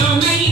so many